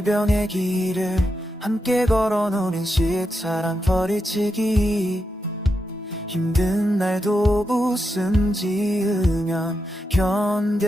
해변의 길을 함께 걸어놓은 시차랑 버리치기. 힘든 날도 웃음 지으면 견뎌냈지.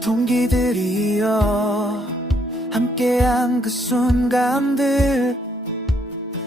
동기들이여 함께한 그 순간들.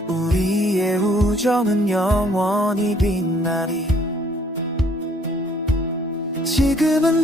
우리의 우정은 영원히 빛나리 지금은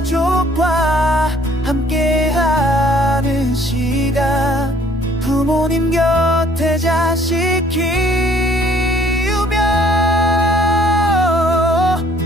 가족과 함께하는 시간. 부모님 곁에 자식 키우며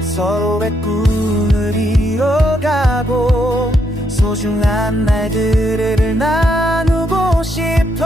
서로의 꿈을 이뤄가고 소중한 날들을 나누고 싶어.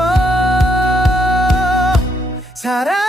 사랑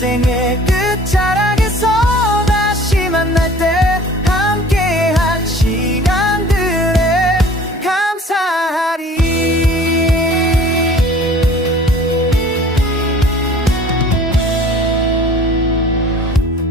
인생의 끝자락에서 다시 만날 때 함께한 시간들에 감사하리.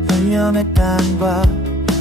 열려의 땅과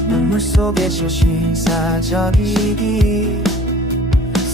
눈물 속에 쉬신 사적이기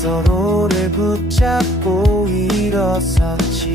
서로를 붙잡고 일어섰지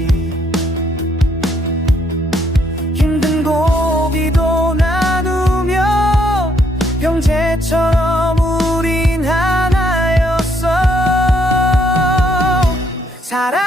형제처럼 우린 하나였어. 사랑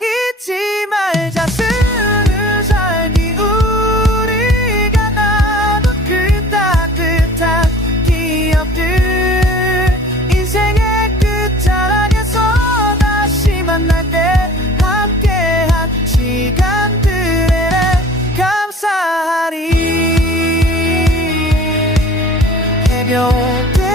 he